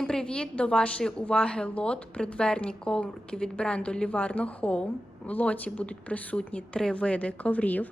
Всім привіт! До вашої уваги лот придверні коврики від бренду Livarno Home. В лоті будуть присутні три види коврів.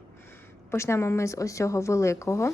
Почнемо ми з ось цього великого.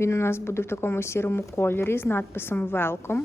Він у нас буде в такому сірому кольорі з надписом Welcome.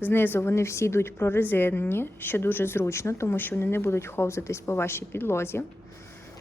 Знизу вони всі йдуть прорезинені, що дуже зручно, тому що вони не будуть ховзатись по вашій підлозі.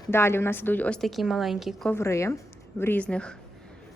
Далі у нас йдуть ось такі маленькі коври в різних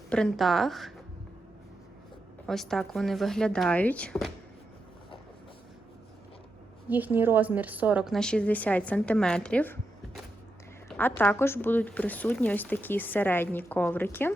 принтах. Ось так вони виглядають. Їхній розмір 40 на 60 см. А також будуть присутні ось такі середні коврики.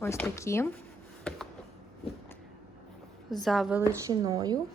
Ось такі. За величиною.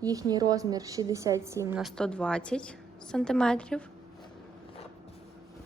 Їхній розмір 67 на 120 см.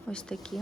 Ось такі.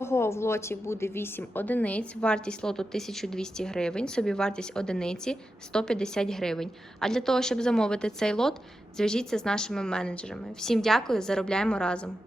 Всього в лоті буде 8 одиниць, вартість лоту 1200 гривень, собі вартість одиниці 150 гривень. А для того, щоб замовити цей лот, зв'яжіться з нашими менеджерами. Всім дякую, заробляємо разом!